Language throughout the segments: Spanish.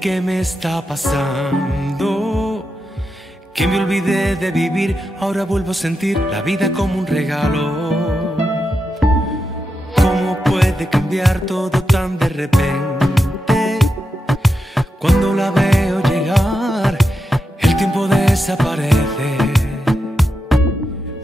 qué me está pasando. Que me olvidé de vivir, ahora vuelvo a sentir la vida como un regalo. ¿Cómo puede cambiar todo tan de repente? Cuando la veo llegar, el tiempo desaparece.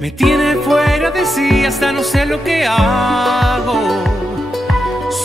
Me tiene fuera de sí, hasta no sé lo que hago.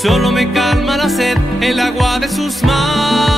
Solo me calma la sed, el agua de sus manos.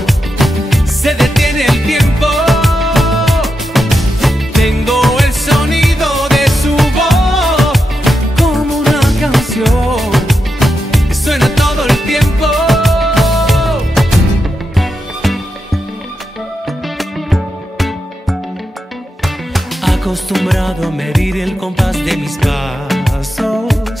Acostumbrado a medir el compás de mis pasos.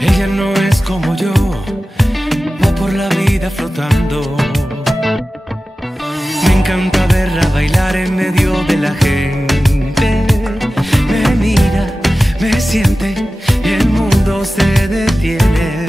Ella no es como yo, va por la vida flotando. Me encanta verla bailar en medio de la gente. Me mira, me siente y el mundo se detiene.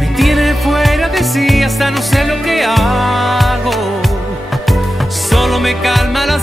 Me tiene fuera de sí, hasta no sé lo que hago.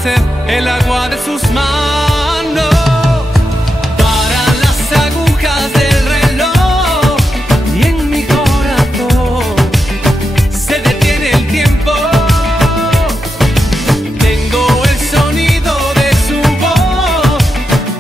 El agua de sus manos. Para las agujas del reloj y en mi corazón se detiene el tiempo. Tengo el sonido de su voz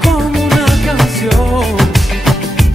como una canción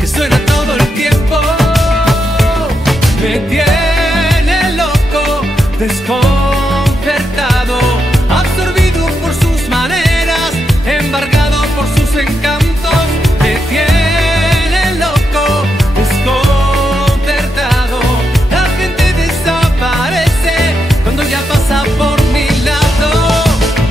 que suena todo el tiempo. Me tiene loco, desconcertado,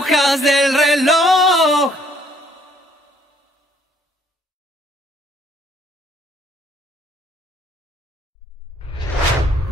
agujas del reloj.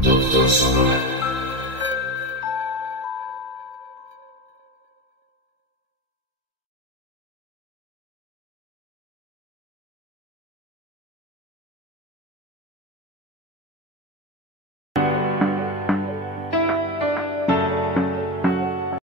Doctor.